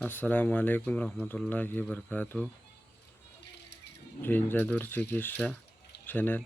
আসসালামু আলাইকুম রহমতুল্লাহ বরকাত জিন জাদুর চিকিৎসা চ্যানেল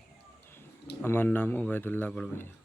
আমার নাম উবায়দুল্লাহ বড়ভাইয়া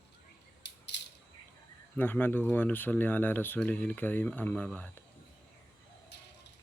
نحمده ونصلي على رسوله الكريم أما بعد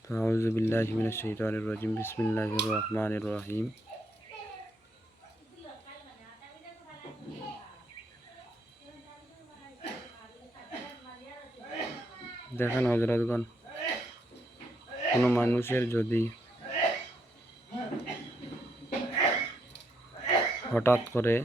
فأعوذ بالله من الشيطان الرجيم بسم الله الرحمن الرحيم দেখেন হজরতগণ কোনো মানুষের যদি হঠাৎ করে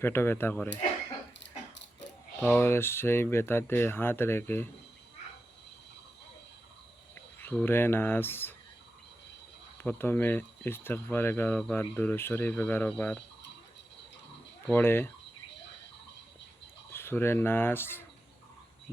পেটে ব্যথা করে, তাহলে সেই ব্যথাতে হাত রেখে সুরে নাচ প্রথমে ইস্তেকবার এগারো বার দুরু শরীফ এগারো বার পড়ে সুরে নাচ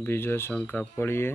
বিজয় সংখ্যা পড়িয়ে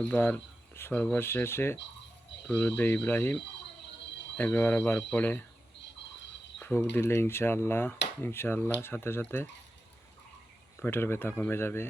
আবার সর্বশেষে দুরুদে ইব্রাহিম এগারো বার পড়ে ফুক দিলে ইনশাআল্লাহ ইনশাআল্লাহ সাথে সাথে পেটের ব্যথা কমে যাবে।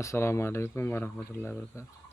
আসসালামু আলাইকুম রহমতুল্লাহ বরকাত